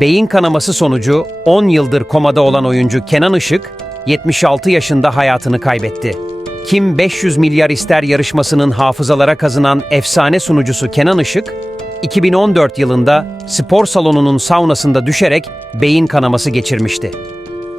Beyin kanaması sonucu 10 yıldır komada olan oyuncu Kenan Işık, 76 yaşında hayatını kaybetti. Kim 500 milyar ister yarışmasının hafızalara kazınan efsane sunucusu Kenan Işık, 2014 yılında spor salonunun saunasında düşerek beyin kanaması geçirmişti.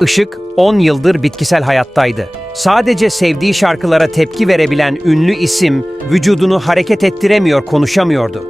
Işık 10 yıldır bitkisel hayattaydı. Sadece sevdiği şarkılara tepki verebilen ünlü isim vücudunu hareket ettiremiyor, konuşamıyordu.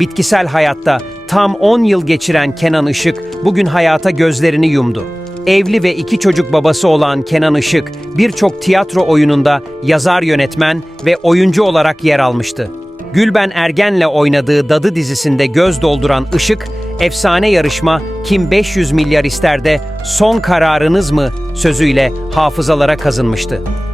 Bitkisel hayatta tam 10 yıl geçiren Kenan Işık bugün hayata gözlerini yumdu. Evli ve iki çocuk babası olan Kenan Işık birçok tiyatro oyununda yazar yönetmen ve oyuncu olarak yer almıştı. Gülben Ergen'le oynadığı Dadı dizisinde göz dolduran Işık, efsane yarışma Kim 500 milyar ister de son kararınız mı sözüyle hafızalara kazınmıştı.